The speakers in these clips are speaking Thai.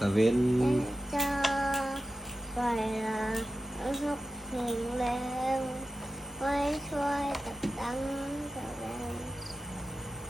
ตะเวนจะไปละทุกสิ่งแล้วไว้ช่วยตัดตั้งต่แรง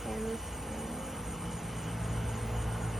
ยัง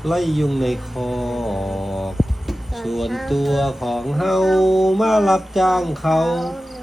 ไล่ยุงในคอกส่วนตัวของเฮามารับจ้างเขา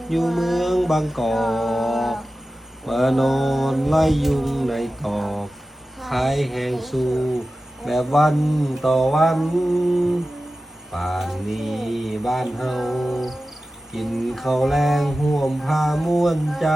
อยู่เมืองบางกอกมานอนไล่ยุงในตอกขายแหงสู แบบวันต่อวันป่านนี้บ้านเฮากินข้าวแรงห่วมพาม่วนใจ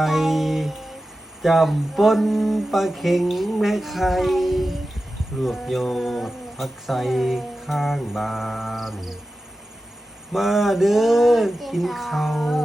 จำปนปลาเข็งแม่ไข่ลวกยดพักใส่ข้างบ้าน มาเดินกินข้าว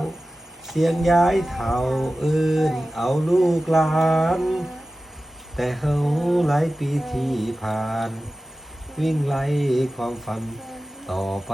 เสียงย้ายเท่าเอินเอาลูกหลาน แต่เฮาหลายปีที่ผ่าน วิ่งไล่ความฝันต่อไป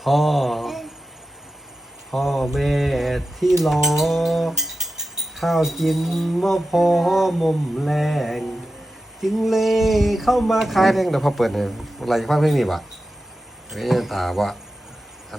พ่อ พ่อแม่ที่รอ ข้าวกินบ่พอมุมแรงจึงเล่เข้ามาขายเพลงเดี๋ยวพอเปิดเลยอะไรฟังเพลงนี้ปะไม่ตาว่า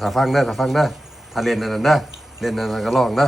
ถ้าฟังได้ถ้าฟังได้ถ้าเล่นอันนั้นได้เล่นนนั้นก็ร้องได้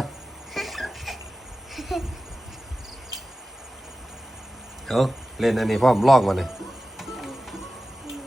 เอาเล่นอันนี้พร้อมร้องมาเลย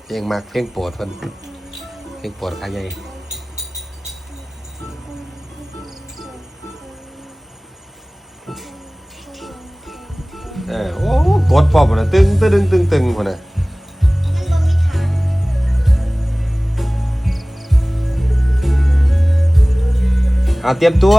เพลงมักเพลงโปรดเพิ่นเพลงโปรดใครใหญ่เออโอ้กดพร้อมเลยตึงตึงตึงตึงหมดเลยอะเตรียมตัว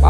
ไป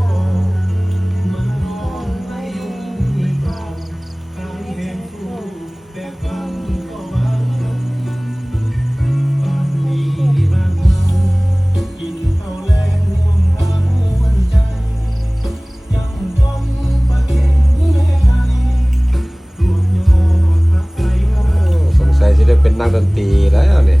นนักดนตรีแล้วเนี่ย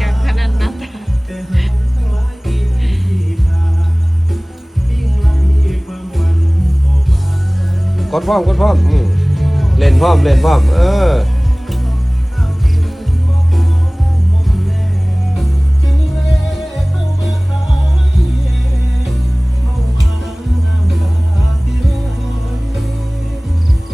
จากพนันนัดกดพร้อมกดพร้อมอืมเล่นพร้อมเล่นพร้อม เออ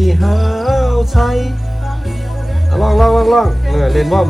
สีหาวใส่อะลองลองลองลองเออเล่นพร้อม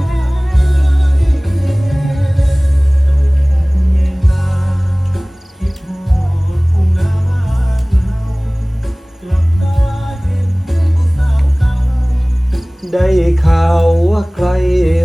ได้ข่าวว่าใคร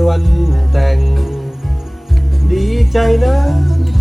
วันแต่ง ดีใจนะ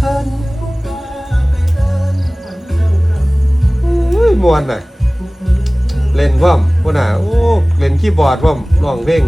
ท่านมวนน่ะ เล่นพ่อมพุ่นน่ะโอ้เล่นคีย์บอร์ดพ่อมร้องเพลง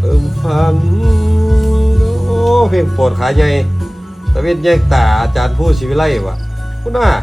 เอิ่มฟังโอ้เพลงโปรดขาใหญ่ตะเวนแยกตาอาจารย์ผู้ชีวิไลวะพุ่นน่ะ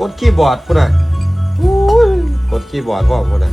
กดคีย์บอร์ดพุ่นน่ะกดคีย์บอร์ดพ่อมพุ่นน่ะ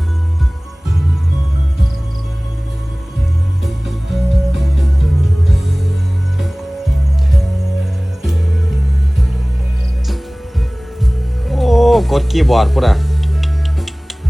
กดคีย์บอร์ดพุ่นอะ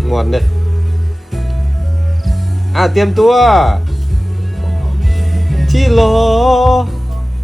งอนเด้อะเตรียมตัว ที่รอ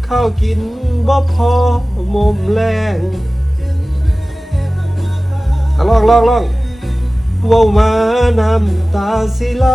ข้าวกินบ่พอมุมแรงอะลองลองลองว้ามาน้ำตาสิไหล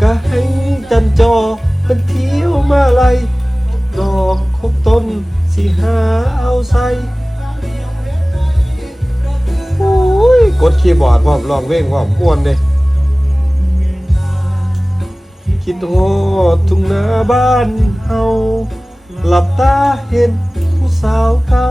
ก็ให้จันจอเป็นเที่ยวมาไลยดอกคบต้น สิหาเอาใส่โอ้ยกดคีย์บอร์ดพร้อมร้องเพลงพร้อมม่วนเลยคิดโหดทุ่งนาบ้านเฮาหลับตาเห็นผู้สาวเก่า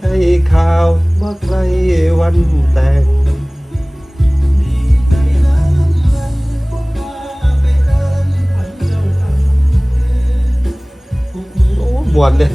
ได้ข่าวว่าใครวันแต่ง วนเด้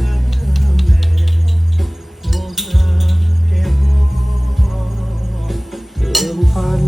เติมพัน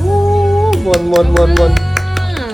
โอ้มวนมวนมวนมวนอืม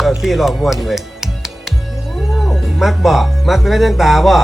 เออพี่ลองมวนเลยมักบ่มักเป็นยังตาบ่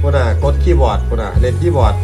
คนน่ะกดคีย์บอร์ดคนน่ะเล่นคีย์บอร์ด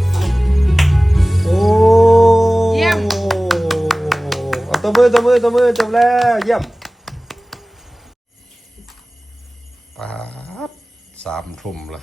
โอ้เอาตัวมือตัวมือตัวมือจบแล้วเยี่ยมป๊าด สามทุ่มละ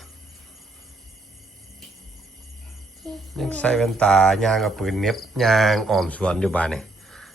ยังใส่แว่นตายางกับปืนเหน็บยางอ้อมสวนอยู่บ้านนี่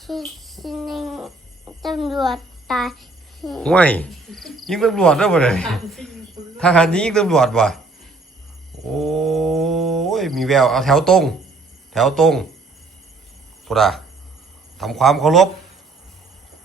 ที่ที่หนึ่งตำรวจตายห่วยยิงตำรวจได้บ่เลยทหารยิงตำรวจว่ะโอ้ยมีแววเอาแถวตรง แถวตรงพุทธะทำความเคารพ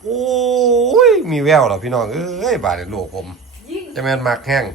โอ้ยมีแววเหรอพี่น้องเอ้ยบาดในลูกผมจะแม่นมักแห้ง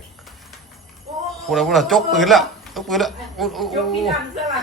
พุทธะพุทธะจกปืนละจกปืนละโอ้โอ้โอ้ยกพี่ดำซะละ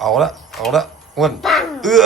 เอาละเอาละอ้วนเอื้อ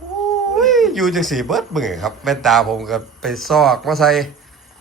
โอ้ยอยู่จังสีเบิดมือครับแว่นตาผมก็ไปซอกมาใส่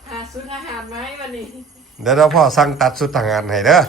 หาซุดอาหารไหมวันนี้เดี๋ยวเราพ่อสั่งตัดสุดทหารให้เด้อ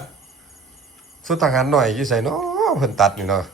สุดทหารหน่อยอยู่ใส่เนาะเพิ่นตัดนี่เนาะ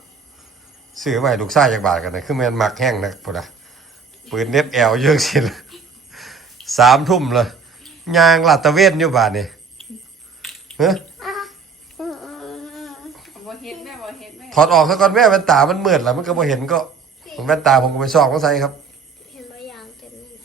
ซื้อไว้ลูกชายจากบาทกันนะคือแม่นมักแห้งนะพุ่นน่ะปืนเน็บแอวเยอะสิละสามทุ่มเลยยางลาดตระเวนอยู่บาทนี่ เฮ้ยอืมบ่เห็นแม่บ่เห็นแม่ถอดออกซะก่อนแม่แว่นตามันมืดแล้วมันก็บ่เห็นก็ผมแว่นตาผมก็ไปซอกมาใส่ครับเห็นบางอย่างเต็มเลย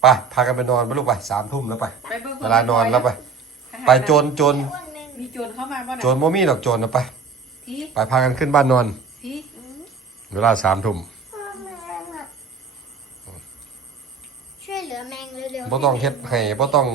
ไปพากันไปนอนไปลูกไปสามทุ่มแล้วไปไปเบิ่งเวลานอนแล้วไป ไปโจรโจรอ้วนแมงมีโจรเข้ามาบ่น่ะโจรโมมี่ดอกโจรนะไปพี่ไปพากันขึ้นบ้านนอนพี่เวลาสามทุ่มอ้วนแมงอะช่วยเหลือแมงเร็วๆบ่ต้องเฮ็ดให้บ่ต้อง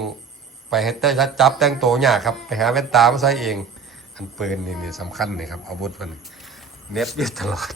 ไปเฮ็ดแต่จับแต่งตัวยากครับ ไปหาแว่นตามาใส่เอง อันปืนนี่นี่สำคัญนี่ครับอาวุธมันเน็บอยู่ตลอด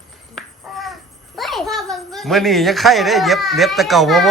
เฮ้ยพ่อบังเอิญเมื่อนี้ยังไข่ได้เย็บเน็บแต่เก่ามั่วไป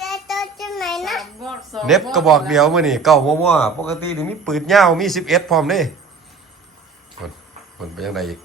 แล้วตัวจะไหนนะสามบอกสองๆเน็บกระบอกเดียวมื่อนี้เก่ามั่วๆปกตินี่มีปืนยาวมี11พร้อมเด้คนคนไปยังไงอีก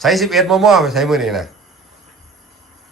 ใส่11มั่วๆไปใส่มื่อนี้น่ะ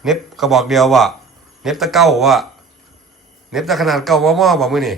เน็บกระบอกเดียวว่ะเน็บแตะเก่าว่ะเน็บแต่ขนาดเก่ามั่วๆบอกมื่อนี้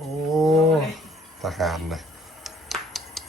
โอ้ทหารนะ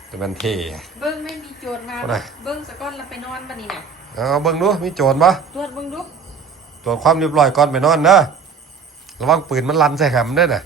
จะมันเท่อะเบิ่งไม่มีโจรมาเอาหน่อยเบิ่งสะก้อนแล้วไปนอนบัดนี้น่ะเอาเบิ่งดูมีโจรปะตรวจเบิ่งดูตรวจความเรียบร้อยก่อนไปนอนเด้อระวังปืนมันลั่นใส่หำเด้อน่ะ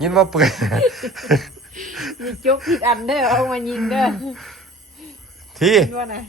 ยินว่าปืน มีจกผิดอันเด้อเอามายิงเด้อที่ด้วยนะ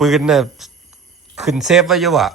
ปืนน่ะขึ้นเซฟไว้อยู่วะ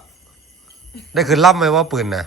ได้ขึ้นล่ำไหมว่าปืนน่ะ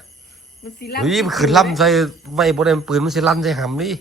มันสิอุ้ยมันขึ้นล่ำใส่ไว้บนปืนมันสิลั่นใส่หำนี่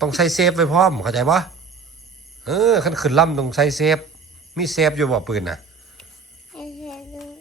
ต้องใส่เซฟไว้พร้อมเข้าใจปะเออขันขึ้นล่ำต้องใส่เซฟ มีเซฟอยู่บ่ปืนน่ะ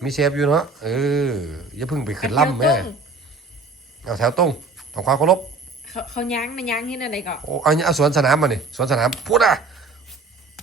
มีเซฟอยู่เนาะเอออย่าเพิ่งไปขึ้นล่ำแม่เอาแถวตรงทำความเคารพเขาเขาย้างนะย้างที่นั่นไหนก่อนโอ้เอาเนี่ยเอาสวนสนามมานี่สวนสนามพูดอะ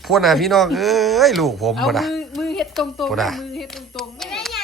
พูดนะพี่น้องเอ้ยลูกผมเอาพูดอะมือมือเฮ็ดตรงๆบ่ได้มือเฮ็ดตรงๆเห็นไหมยางแล้วเนี่ยเห็นไห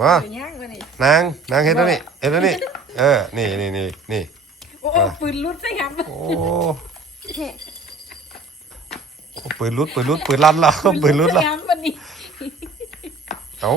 มมาเดี๋ยวย่างมานี่นางนางเห็นแล้วนี่เห็นแล้วนี่เออนี่นี่นี่นี่โอ้โอ้ปืนลุดใส่ครับโอ้โอ้ปืนรุดปืนรุดปืนลั่นแล้วปืนรุดแล้วใส่ครับวันนี้เอา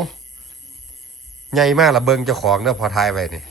ใหญ่มากละเบิงเจ้าของเด้อพอทายไปนี่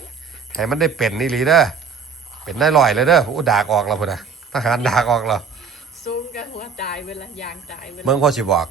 ให้มันได้เป็นนี่ลีเด้อเป็นได้ลอยเลยเด้อโอ้ดากออกแล้วพุ่นนะทหารดากออกแล้วซูมกับหัวตายเวลายางตายเวลาเมืองพ่อสิบอก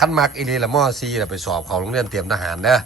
ขั้นมักอีนีละมอซีละไปสอบเขาโรงเรียนเตรียมทหารเด้อ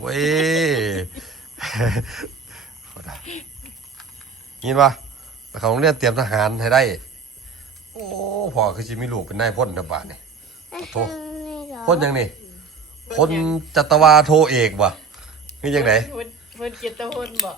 เว้ยยินปะไปเขาโรงเรียนเตรียมทหารให้ได้ โอ้พ่อคือสิมีลูกเป็นนายพลนะบาดนี่โทษพลยังนี่พลจัตวาโทเอกบ่นี่ยังไงเพิ่นเพิ่นเกียรติพลบอก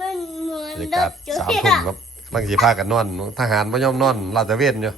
มันเหมือนบรรยาดกาอศกจุดสามทุ่มครับนั่งสีผ้ากันนอน ทหารไม่ยอมนอนลาดตระเวนอยู่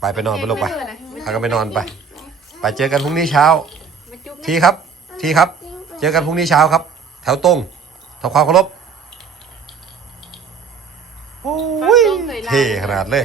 ไปไปนอนไปลูกไปพากันไปนอนไป ไปเจอกันพรุ่งนี้เช้ามาจุ๊บทีครับ ทีครับ เจอกันพรุ่งนี้เช้าครับ แถวตรงทำความเคารพโอ้ฟังยตรงเคยลเท่ขนาดเลย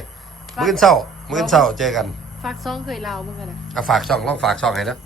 มื้อเศร้า มื้อเศร้าเจอกันฝากซองเคยเล่ามึงกันนะเอาฝากช่องลองฝากช่องให้นะ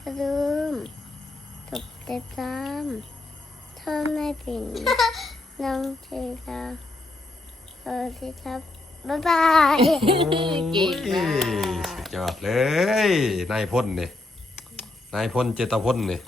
อย่าลืมกดติดตามถ้าไม่เป็นน้องเจดาเออสิครับ บ๊ายบาย เก่งมาก สุดยอดเลย นายพ่นนี่นายพ่นเจตพ่นนี่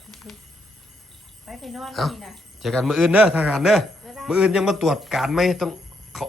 ไปไปนอนเอ้า นี่นะเจอกันมื้ออื่นเด้อทหารเด้อบ๊ายบายมื้ออื่นยังมาตรวจการไหมต้องเขา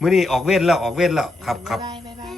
มื้อนี้ออกเวรแล้วออกเวรแล้วครับครับบ๊ายบายบ๊ายบาย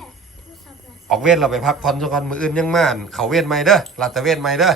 ออกเวรเราไปพักผ่อนสักก่อนมื้ออื่นยังม่าน เขาเวรใหม่เด้อลาดตระเวนใหม่เด้อ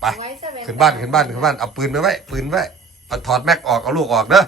ไปไว้ซะแม่ขึ้นบ้านขึ้นบ้านขึ้นบ้านเอาปืนไปไว้ปืนไว้เอาถอดแม็กออกเอาลูกออกเด้อ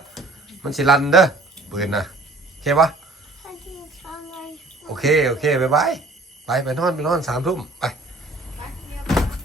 มันสิรันเด้อปืนนะโอเคปะถ้าที่ชอบไง โอเค โอเคบายบายไปไปนอนไปนอนสามทุ่มไป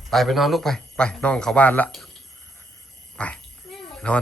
ไปไปนอนลูกไป ไปนอนเข้าบ้านละ ไป นอน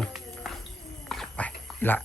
ไปละ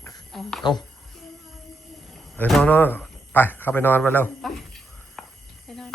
เอาเออนอนนอนไป เข้าไปนอนไปแล้วไปนอน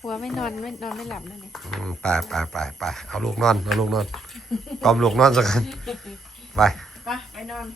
หัวไม่นอนไม่นอนไม่หลับนั่นเองอืมไปไปไปไปเอาลูกนอนเอาลูกนอนกล่อมลูกนอนสักกันไป ไปไปนอน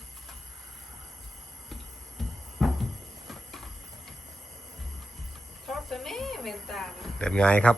ชอบจะแม่เมนตานะเดินไงครับ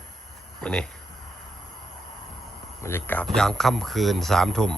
วันนี้บรรยากาศยามค่ำคืนสามทุ่ม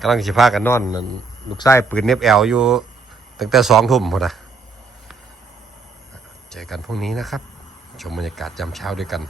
กำลังสิพากันนอนนั่นลูกไส้ปืนเน็บแอลอยู่ตั้งแต่สองทุ่มพอนะเจอกันพรุ่งนี้นะครับ ชมบรรยากาศยามเช้าด้วยกัน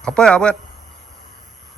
เอาเปิดเอาเปิด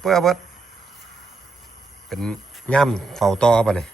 เปิดเอาเปิดเป็นย่ำเฝ้าต่อป่ะเนี่ย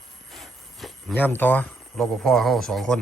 ย่ำต่อรปภเขาสองคน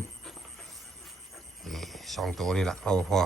นี่สองตัวนี่ละเอาพอ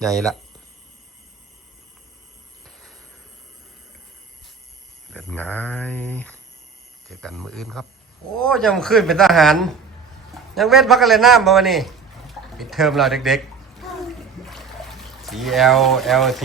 ใหญ่ละเป็นไงเจอกันมืออื่นครับ โอ้ยังขึ้นเป็นทหาร ยังเวทพักกันเลยน้ำมาวันนี้ปิดเทอมเราเด็กๆ CL LT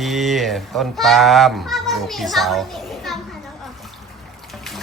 ต้นปาล์มลูกพี่สาว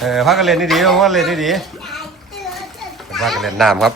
เออพักกันเล่นดีๆพักกันเล่นดีๆเป็นพักกันเล่นน้ำครับ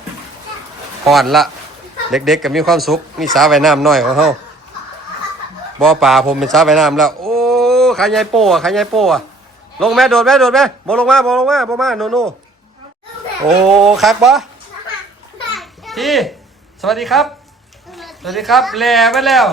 พอนละ เด็ก ๆก็มีความสุข มีสาว่ายน้ำน้อยของเขาบ่อป่าผมเป็นสาว่ายน้ำแล้ว โอ้ขายใหญ่โป้อะขายใหญ่โป้อะลงแม่โดดแม่โดดแม่บ่ลงมาบ่ลงมาบ่มาโนโนโอ้คักบ่ที่ สวัสดีครับ สวัสดีครับแหล่มาแล้ว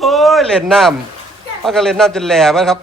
โอ้ยเล่นน้ำพักกันเล่นน้ำจนแหล่มาครับ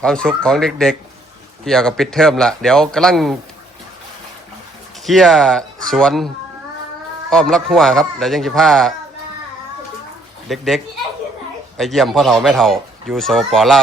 ความสุขของเด็กๆที่เอากับปิดเทอมละเดี๋ยวกำลัง เคี่ยสวนอ้อมลักหัวครับเดี๋ยวยังจะพาเด็กๆ ไปเยี่ยมพ่อเฒ่าแม่เฒ่า อยู่โซปอเล่า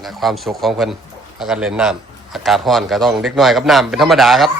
นะความสุขของเพิ่นพากันเล่นน้ำอากาศร้อนก็ต้องเด็กน้อยกับน้ำเป็นธรรมดาครับ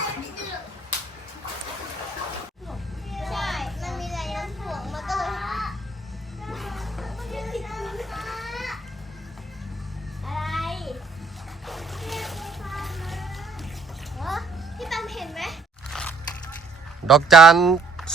ดอกจาน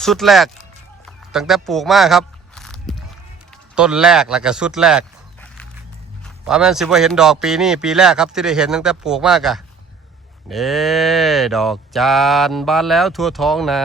สุดแรก ตั้งแต่ปลูกมาครับ ต้นแรกแล้วก็สุดแรกว่าแม่นสิบ่เห็นดอกปีนี้ปีแรกครับที่ได้เห็นตั้งแต่ปลูกมากอะนี่ดอกจานบานแล้วทั่วท้องนา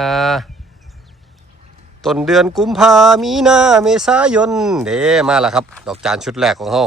ต้นเดือนกุมภามีนาเมษายนเด้มาแล้วครับ ดอกจานชุดแรกของเขา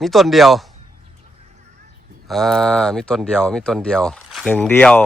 มีต้นเดียวอ่ามีต้นเดียวมีต้นเดียวหนึ่งเดียว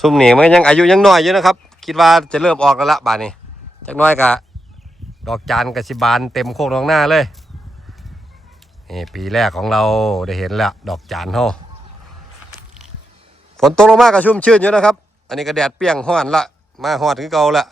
ซุ่มนี่มันยังอายุยังน้อยอยู่นะครับ คิดว่าจะเริ่มออกแล้วละบานนี้จักน้อยกะดอกจานกะสิบานเต็มโคกน้องหน้าเลยนี่ปีแรกของเราได้เห็นแล้วดอกจานเฮาฝนตกลงมากระชุ่มชื่นอยู่นะครับ อันนี้ก็แดดเปี้ยงห้อนละมาฮอดคือเก่าละ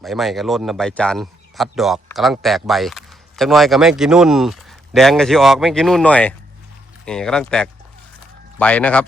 ใบไม้ก็ล้นนะใบจานพัดดอกกำลังแตกใบจักน้อยก็แม่งกินนุ่น แดงก็สิออกแม่งกินนุ่นหน่อยนี่กำลังแตกใบนะครับ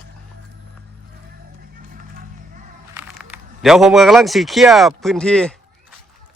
ดี๋ยวผมก็กำลังสีเคลียร์พื้นที่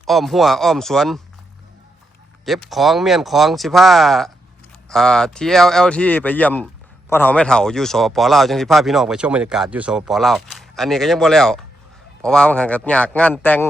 อ้อมหัวอ้อมสวน เก็บของเมียนของสิผ้าอ่า TLLT ไปเยี่ยมพ่อเฒ่าแม่เฒ่าอยู่สปลาวจังสิพาพี่น้องไปชมบรรยากาศอยู่สปลาวอันนี้ก็ยังบ่แล้ว เพราะว่ามันหันกับยากงานแต่ง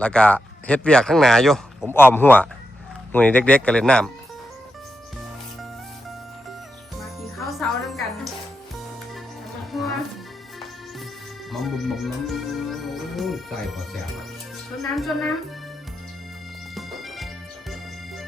แล้วก็เฮ็ดเวียกข้างหน้าอยู่ผมอ้อมหัวมื้อนี้เด็ก ๆก็เล่นน้ำมากินข้าวเช้าน้ำกันมาทัวร์มัมบุมมัมน้ำ ใส่ขอแซ่บชนน้ำชนน้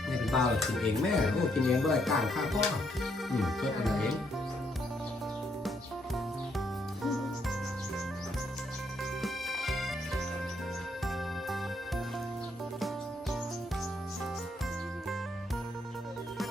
นี่เป็นเปล่ากินเองแม่โอ้กินเองด้วยกลางข้าวพ่ออืมช่วยกันเอง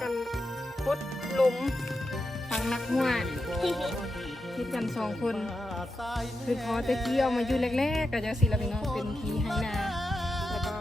กันพุดหลุมฟังนักหัวคิดกันสองคน คือพอตะกี้เอามาอยู่แรกๆก็จะสิละพี่น้องเป็นทีให้นา แล้วก็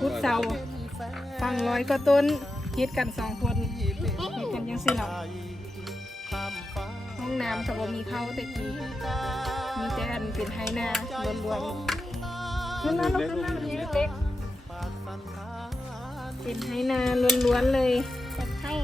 พุดเสาฟังร้อยก็ต้นคิดกันสองคนคิดกันยังสิละห้องน้ำกับบ่มีเข้าตะกี้มีแต่อันเป็นไฮนาล้วนๆขึ้นมาลงขึ้นมาเล็กๆเป็นไฮนาล้วนๆเลยจะให้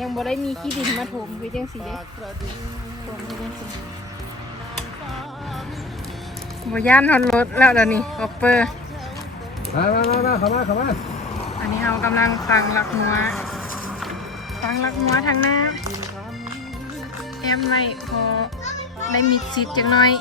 ยังบ่ได้มีขี้ดินมาถมคือจังสีเด้ถมคือจังสี บ่ย่านฮอดรถแล้วเดี๋ยวนี้ออปเปอร์มามามามาเข้ามาเข้ามาอันนี้เรากำลังฟังหลักหัวฟังหลักหัวทางหน้าแอมไว้พอได้มิดซิดจังน้อย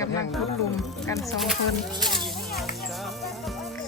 กำลังพุดหลุมกันสองคน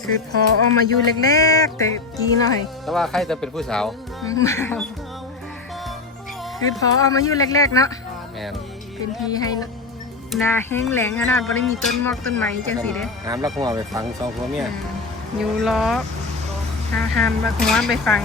คือพอเออกมาอยู่แรกๆแต่กี้หน่อย แต่ว่าใครจะเป็นผู้สาวมา คือพอเอามาอยู่แรกๆเนาะแม่นเป็นทีให้นาแห้งแหลงขนาดบ่ได้มีต้นมอกต้นไม้จังสิเด้น้ำแล้วหัวไปฝังสองผัวเมียอืมอยู่ล้อหาหามลักหัวไปฟัง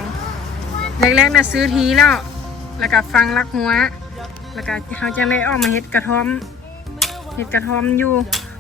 แรกๆน่ะซื้อทีแล้ว แล้วก็ฟังลักหัว แล้วก็เขาจะได้ออกมาเฮ็ดกระท่อมเฮ็ดกระท่อมอยู่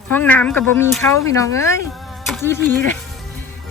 ห้องน้ำกับบ่มีเข้าพี่น้องเอ้ยตะกี้ทีเลย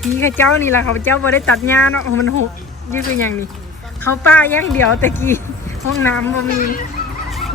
ทีเข้าเจ้านี่แหละเขาเจ้าบ่ได้ตัดหญ้าเนาะมันหกนี่คืออย่างนี้เขาป้าอย่างเดียวตะกี้ ห้องน้ำบ่มี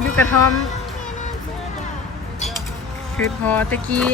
อยู่กระท่อมคือพอตะกี้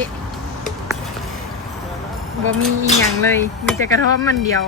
บ่มีอีหยังเลย มีแต่กระท่อมมันเดียว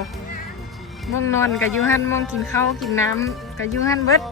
มองนอนกับยูหันมองกินข้าวกินน้ำกับยูหันเบิด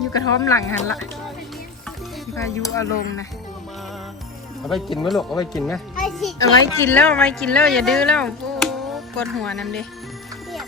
อยู่กระท่อมหลังหันละพายุเอารมณ์นะเอาไปกินไหมลูกเอาไปกินไหมให้สิเอาไว้กินแล้วเอาไว้กินแล้วอย่าดื้อแล้วโอ้ปวดหัวนั่นเด้เปียก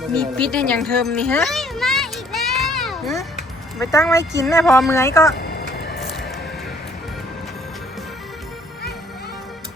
มันมีปิดให้หยังเทิมนี่ฮะ ไปตั้งไว้กินแม่พอเมื่อยก็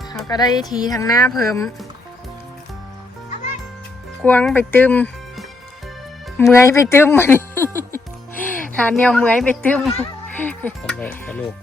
เขาก็ได้ทีทางหน้าเพิ่ม กวางไปตึม เมื่อยไปตึมมันหาแนวเมื่อยไปตึมทำไปกับลูก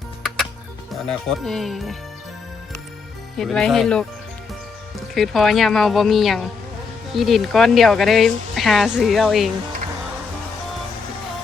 อนาคตเออเห็ดไว้ให้ลูก คือพอยามเมาบ่มีอย่างที่ดินก้อนเดียวก็ได้หาซื้อเอาเอง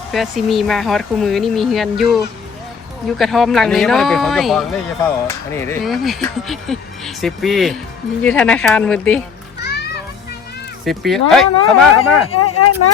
เพื่อสิมีมาฮอดคู่มือนี่มีเฮือนอยู่อยู่กระท่อมหลังอันน้นี้ยังไม่อได้เป็นของเจ้าของยได้ยังเฝ้าอันนี้ดิๆอืมสิบปีอยู่ธนาคารหมดดิสิบปีเฮ้ยเข้ามาเข้ามาเอ้ยเอ้ยมา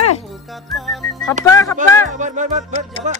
ขับเปอร์ขับเปอร์เบิดเบิดเบิดเบิดเบิด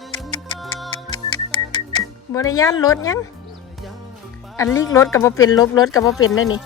บริยานรถยังอันลีกรถกับบ่เป็นลบรถกับบ่เป็นได้นี่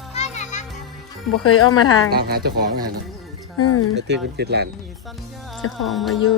บ่เคยเอามาทางตามหาเจ้าของนะฮะนะอืมไปตื้อเป็นปิดหลานเจ้าของมาอยู่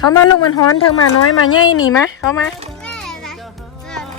เขามาลูกมันฮ้อนเธอมาน้อยมาใหญ่นี่มะเขามาแม่นะ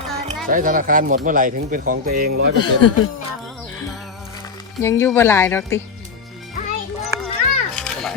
ตอนนั้นใช้ธนาคารหมดเมื่อไหร่ถึงเป็นของตัวเองร้อยเปอร์เซ็นต์ยังอยู่บ่หลายดอกติให้เงินม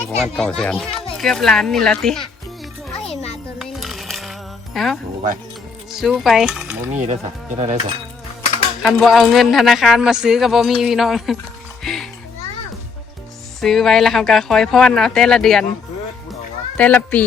าประมาณเก้าแสนเกือบล้านนี่ละติเขาเห็นหมาตัวนี้เอ้าดูไปสู้ไปโมมี่ได้สักยังได้สักคันบ่เอาเงินธนาคารมาซื้อกับบ่มีพี่น้อง ซื้อไว้แล้วเขาก็คอยพอนเอาแต่ละเดือน แต่ละปี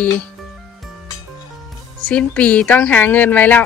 สิ้นปีต้องหาเงินไว้แล้ว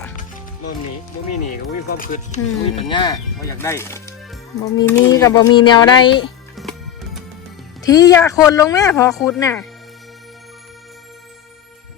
รุ่นนี้โมมี่หนีก็มีความคิดอืมมีปัญญาเขาอยากได้บ่มีหนี่กับบ่มีแนวได้ ที่อยาคนลงแม่พอขุดน่ะ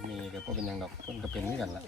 มีก็บ่เป็นหยังดอกคนก็เป็นเหมือนกันละ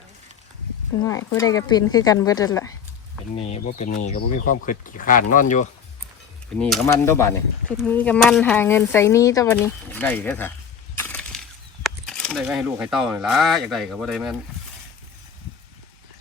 ง่ายผู้ใดก็เป็นคือกันเบิดนั่นแหละเป็นหนี้บ่เป็นหนี้ก็บ่มีความคิดขี้ข้านนอนอยู่ เป็นหนี้ก็มันตัวบาดนี่เป็นหนี้กับมันหาเงินใส่หนี้ตัววันนี้อยากได้เด้อค่ะได้ไว้ให้ลูกให้เต้านี่ล่ะอยากได้ก็บ่ได้แม่น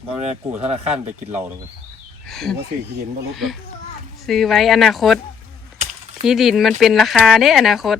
บ่ได้กู้ธนาคารไปกินเหล้าเลยกู้มาซื้อขี้เย็นบ่ลุกดอกซื้อไว้อนาคต ที่ดินมันเป็นราคาเด้อนาคต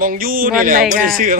มองยูนี่แหละบ่บ่ได้ก็ได้ซื้อ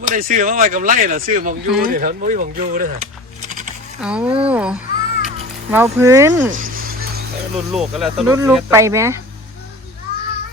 บ่ได้ซื้อมาไว้กำไรล่ะซื้อมองยูนี่ครับบ่มีมองยูเด้อค่ะเอาเบาพื้น รุ่นลูกก็แล้วแต่รุ่นลูกไปไหม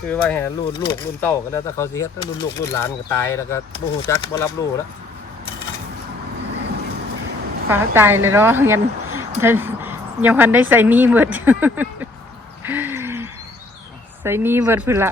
ซื้อไว้ให้รุ่นลูกรุ่นเต้าก็แล้วแต่เขาสิเฮ็ดถ้ารุ่นลูกรุ่นหลานก็ตายแล้วก็บ่ฮู้จักบ่รับรู้แล้วฟ้าตายเลยเนาะยันยันยังพันได้ใส่หนี้หมดใส่นี่เบิดพุ่นละ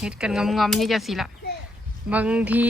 เฮ็ดกันงอมๆนี่จะสิละบางที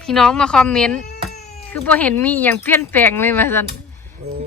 พี่น้องมาคอมเมนต์ คือบ่เห็นมีอหย่างเปลี่ยนแปลงเลยว่าซั่น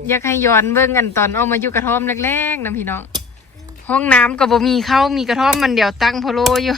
อยากให้ย้อนเบิ่งอันตอนเอามาอยู่กระท่อมแรกๆนะพี่น้อง ห้องน้ำก็บ่มีเข้ามีกระท่อมมันเดียวตั้งโพโลอยู่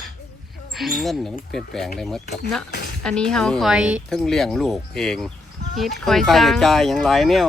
เงินเนี่ยมันเปลี่ยนแปลงได้หมดครับเนาะอันนี้เฮาคอยเทั้งเลี้ยงลูกเองเฮ็ดคค่ออยยค่าสร้าใช้งจ่ายอย่างหลายแนว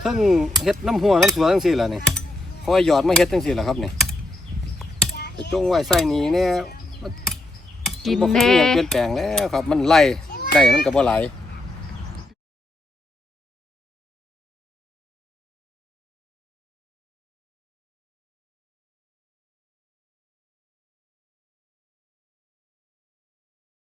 เทั้งเฮ็ดน้ำหัวน้ำสวนจังซี่ล่ะนี่คอยหยอดมาเฮ็ดจังซี่ล่ะครับนี่ไปจงไว้ใส่นี้เนี่ยกินมับ่ค่อยแน่มีหยังเปลี่ยนแปลงแล้วครับ มันไล่ได้มันก็บ่หลาย